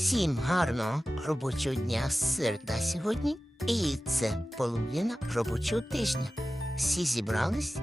Всім гарного робочого дня середа сьогодні. І це половина робочого тижня. Всі зібрались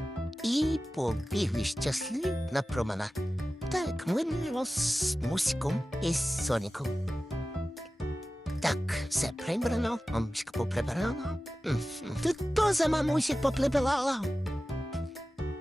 і побігли щасливі на променад. Так, ми з Мусиком і з Соніком. Так, все прибрано, мамочка поприбирала. Мгм. Тут теж мамусик поприбирала.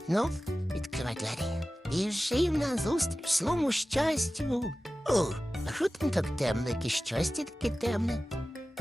Ну, відкривай двері. Біжив на зустріч своєму щастю. О, а що там так темно? Яке щастя таке темне?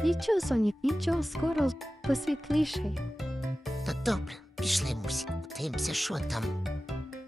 Нічого, Сонік, нічого, скоро посвітлішає. Та добре, пішли, Мусик, подивимося, що там.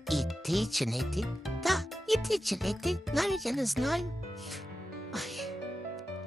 Іти чи не йти? Та, іти чи не йти, навіть я не знаю. Ой.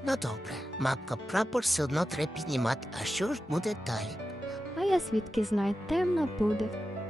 Ну добре, мапка прапор все одно треба піднімати, а що ж буде далі? А я звідки знаю, темно буде.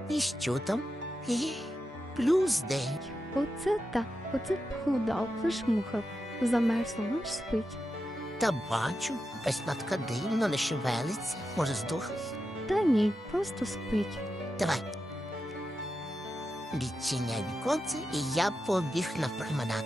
І що там? Е, Плюс день. Оце так, оце похудав, зашмухав. Замерзло, наш спить. Та бачу, якась матка дивно не шевелиться, може здохла. Та ні, просто спить. Давай. Відчиняй віконце, і я побіг на променад.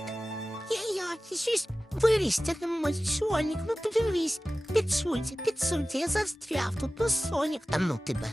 Я, щось виріс, мой сонік, ну подивись, підсунься, підсунься, я застряв тут, ну сонік, та ну тебе.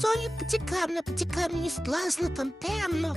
Сонік, потікав, не потікав, мені злазно, там темно.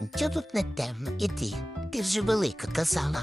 Нічого тут не темно, іди, ти вже велика казала.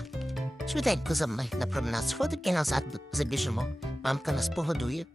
Швиденько за мною на променад сходимо і назад забіжимо. Мамка нас погодує.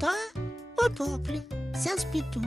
Та, добре, зараз піду.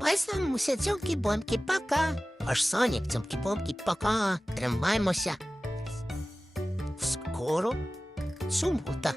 Бай самуся, цьомки бомки, пока. Аж Сонік, цьомки бомки, пока. Тримаймося. Скоро субота.